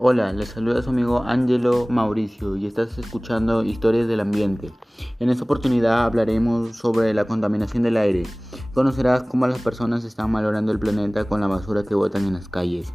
Hola, les saluda su amigo Angelo Mauricio y estás escuchando Historias del Ambiente. En esta oportunidad hablaremos sobre la contaminación del aire. Conocerás cómo las personas están malogrando el planeta con la basura que botan en las calles.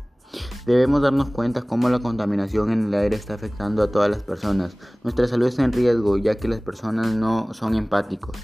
Debemos darnos cuenta cómo la contaminación en el aire está afectando a todas las personas. Nuestra salud está en riesgo ya que las personas no son empáticos.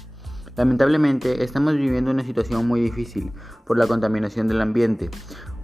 Lamentablemente estamos viviendo una situación muy difícil por la contaminación del ambiente,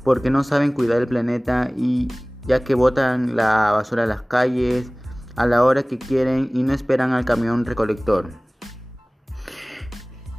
porque no saben cuidar el planeta y ya que botan la basura a las calles a la hora que quieren y no esperan al camión recolector.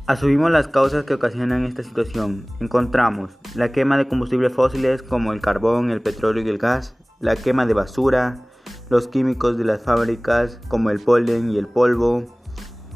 Asumimos las causas que ocasionan esta situación. Encontramos la quema de combustibles fósiles como el carbón, el petróleo y el gas, la quema de basura, los químicos de las fábricas como el polen y el polvo,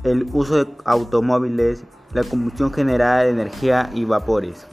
el uso de automóviles, la combustión generada de energía y vapores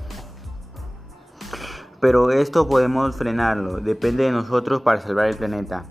pero esto podemos frenarlo, depende de nosotros para salvar el planeta.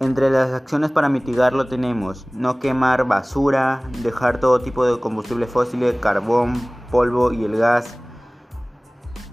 Entre las acciones para mitigarlo tenemos no quemar basura, dejar todo tipo de combustible fósil, carbón, polvo y el gas,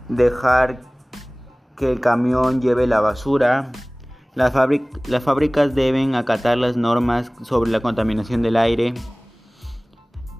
dejar que el camión lleve la basura, las, las fábricas deben acatar las normas sobre la contaminación del aire,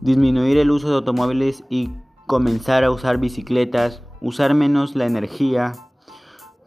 disminuir el uso de automóviles y comenzar a usar bicicletas, usar menos la energía.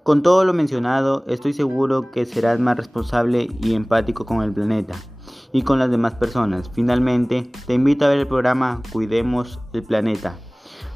Con todo lo mencionado, estoy seguro que serás más responsable y empático con el planeta y con las demás personas. Finalmente, te invito a ver el programa Cuidemos el Planeta.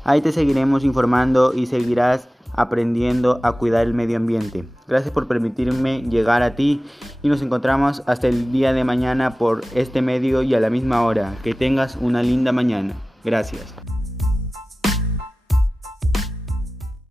Ahí te seguiremos informando y seguirás aprendiendo a cuidar el medio ambiente. Gracias por permitirme llegar a ti y nos encontramos hasta el día de mañana por este medio y a la misma hora. Que tengas una linda mañana. Gracias.